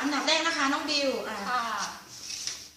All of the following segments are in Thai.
อันดับแรกนะคะ น้องบิวค่ะ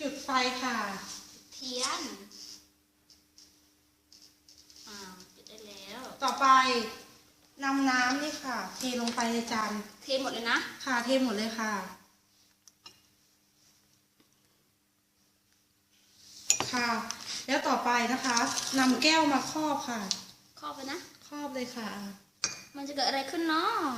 จุดไฟค่ะ เทียน อ่าจุดได้แล้ว ต่อไปนำน้ำนี่ค่ะ เทลงไปในจานเทหมดเลยนะ ค่ะเทหมดเลยค่ะ ค่ะ แล้วต่อไปนะคะนำแก้วมาครอบค่ะ ครอบเลยนะ ครอบเลยค่ะ มันจะเกิดอะไรขึ้นเนาะ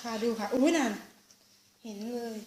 อะค่ะดูค่ะ อุ้ยนั่นเห็นเลย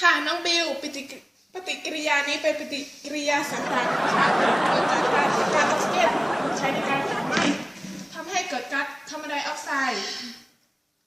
ค่ะน้องบิวปฏิกิปฏิกิริยานี้เป็นปฏิกิริยาสังหารนะคะเกิดจากการที่ก๊าซออกซิเจนใช้ในการเผาไหม้ทำให้เกิดก๊าซคาร์บอนไดออกไซด์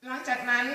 หลังจากนั้น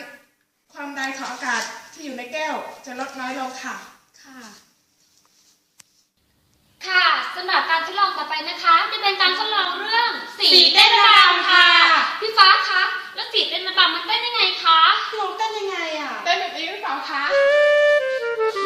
ความดันของอากาศที่อยู่ในแก้วจะลดน้อยลงค่ะ ค่ะ ค่ะสำหรับการทดลองต่อไปนะคะ จะเป็นการทดลองเรื่องสีเต้นระบำค่ะ พี่ฟ้าคะแล้วสีเต้นระบำมันเต้นยังไงคะพี่นกเต้นยังไงอะ เต้นแบบนี้หรือเปล่าคะ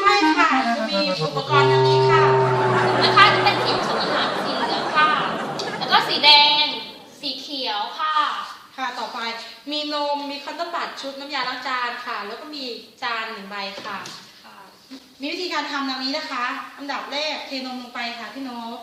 ไม่ค่ะจะมีอุปกรณ์อันนี้ค่ะ นะคะจะเป็นสีผสมอาหารสีเหลืองค่ะ แล้วก็สีแดง สีเขียวค่ะ ค่ะต่อไปมีนมมีคอนตบัตชุดน้ำยาล้างจานค่ะ แล้วก็มีจานหนึ่งใบค่ะค่ะ มีวิธีการทำดังนี้นะคะอันดับแรกเทนมลงไปค่ะพี่นก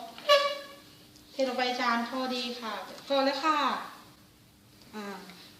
เทลงไปจานพอดีค่ะพอแล้วค่ะอ่า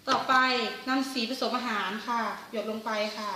ต่อไปนำสีผสมอาหารค่ะ หยดลงไปค่ะ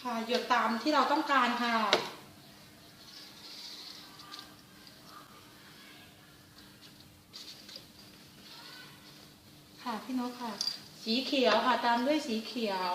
ค่ะหยดตามที่เราต้องการค่ะค่ะพี่นกค่ะ สีเขียวค่ะ ตามด้วยสีเขียว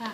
ค่ะ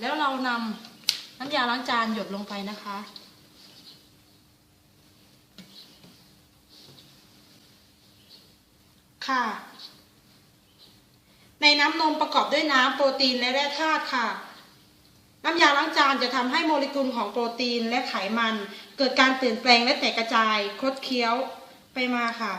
แล้วเรานำน้ำยาล้างจานหยดลงไปนะคะ ค่ะ ในน้ำนมประกอบด้วยน้ำโปรตีนและแร่ธาตุค่ะ น้ำยาล้างจานจะทำให้โมเลกุลของโปรตีนและไขมัน เกิดการเปลี่ยนแปลงและแตกกระจายคดเคี้ยวไปมาค่ะ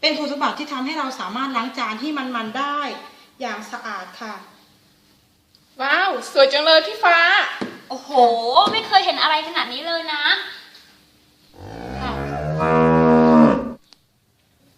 เป็นคุณสมบัติที่ทำให้เราสามารถล้างจานที่มันๆได้ อย่างสะอาดค่ะ ว้าว สวยจังเลยพี่ฟ้า โอ้โห ไม่เคยเห็นอะไรขนาดนี้เลยนะค่ะ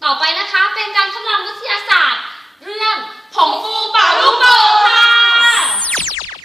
ต่อไปนะคะเป็นการทดลองวิทยาศาสตร์ เรื่องผงฟูเป่าลูกโป่งค่ะ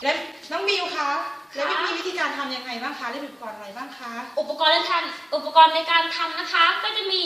และน้องบิวคะค่ะแล้วมีวิธีการทำยังไงบ้างคะเล่นอุปกรณ์อะไรบ้างคะ อุปกรณ์ในการอุปกรณ์ในการทำนะคะ ก็จะมี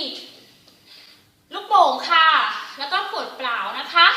ลูกโป่งค่ะ แล้วก็ขวดเปล่านะคะ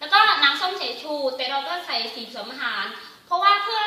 แล้วก็น้ำส้มสายชู แต่เราก็ใส่สีผสมอาหาร เพราะว่าเพื่อ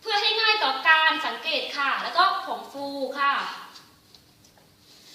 เพื่อให้ง่ายต่อการสังเกตค่ะ แล้วก็ผงฟูค่ะ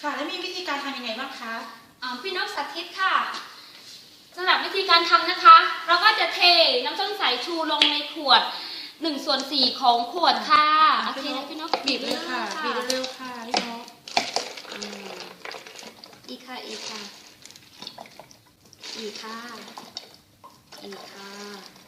ค่ะแล้วมีวิธีการทำยังไงบ้างคะอ่าพี่นกสาธิตค่ะสำหรับวิธีการทำนะคะ เราก็จะเทน้ำส้มสายชูลงในขวดหนึ่งส่วนสี่ของขวดค่ะโอเคนะพี่นกบีบเลยค่ะบีบเร็วๆค่ะพี่นกอืมอีกค่ะอีกค่ะอีกค่ะอีกค่ะ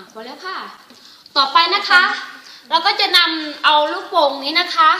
อะพอแล้วค่ะ ต่อไปนะคะ เราก็จะนำเอาลูกโป่งนี้นะคะ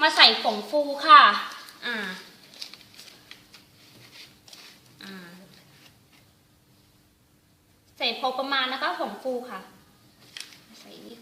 มาใส่ผงฟูค่ะ อ่าใส่พอประมาณนะคะผงฟูค่ะ ใส่นิด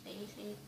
ใส่นิดใส่นิด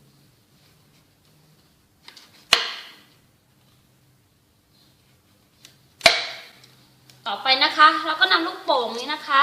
ต่อไปนะคะ เราก็นำลูกโป่งนี้นะคะ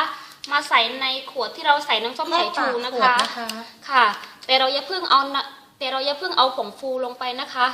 มาใส่ในขวดที่เราใส่น้ำส้มสายชูนะขวดคะ นะคะ ค่ะ แต่เราอย่าเพิ่งเอานะแต่เราอย่าเพิ่งเอาผงฟูลงไปนะคะ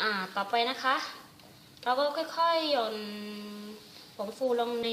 อ่า ต่อไปนะคะ เราก็ค่อยๆหย่อนผงฟูลงใน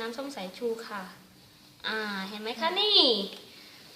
น้ำส้มสายชูค่ะ อ่า เห็นไหมคะนี่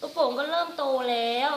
ลูกโป่งก็เริ่มโตแล้ว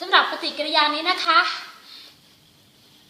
สำหรับปฏิกิริยานี้นะคะ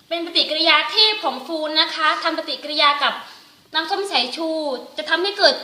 เป็นปฏิกิริยาที่ผงฟูนะคะทำปฏิกิริยากับน้ำส้มสายชู จะทำให้เกิด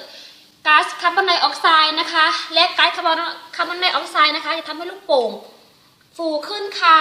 ก๊าซคาร์บอนไดออกไซด์นะคะ และก๊าซคาร์บอนคาร์บอนไดออกไซด์นะคะ จะทำให้ลูกโป่งฟูขึ้นค่ะ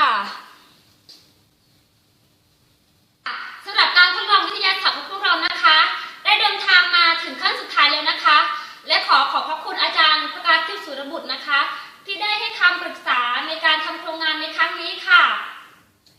สำหรับการทดลองวิทยาศาสตร์ของพวกเรานะคะ ได้เดินทางมาถึงขั้นสุดท้ายแล้วนะคะ และขอขอบพระคุณอาจารย์ประกาศทิพย์สุรบุตรนะคะ ที่ได้ให้คำปรึกษาในการทำโครงงานในครั้งนี้ค่ะ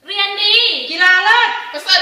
เรียนดี กีฬาเลิศประเสริฐ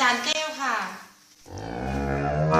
จารย์แก้วค่ะเอ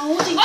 าจริงๆ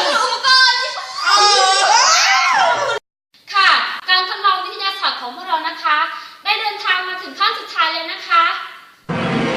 ค่ะ การทดลองวิทยาศาสตร์ของพวกเรานะคะ ได้เดินทางมาถึงขั้นสุดท้ายแล้วนะคะ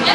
และ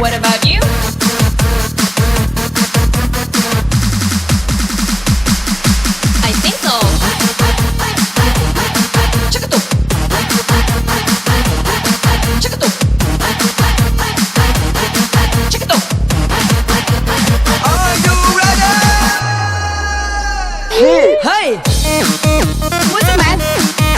What about you?